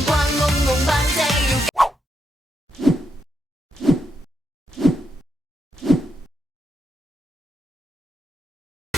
มันกว้างงงงงบางใจอยู่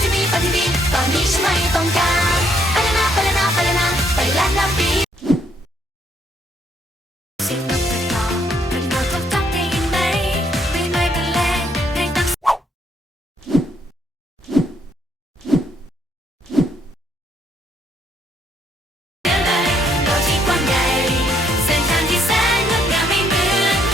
จะมีปัติตอนนี้ฉันไม่ต้องการ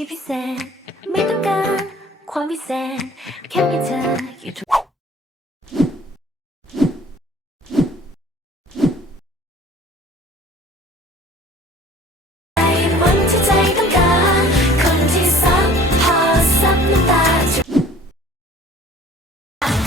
ที่พิเศษ ไม่ต้องการความพิเศษ แค่มีเธออยู่ทุก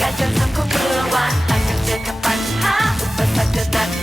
การยอมทำของเพื่อวันอาจจะเจอกับปัญหาอุปสรรคเดินหน้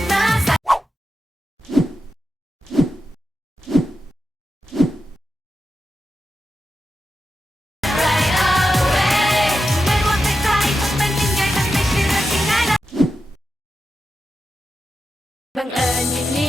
Me.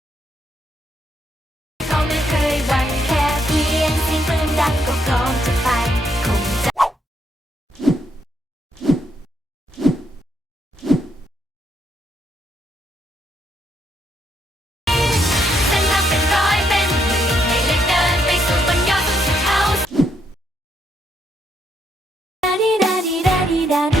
Yeah.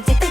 take it.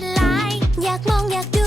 ดหลาย อยากมองอยากดู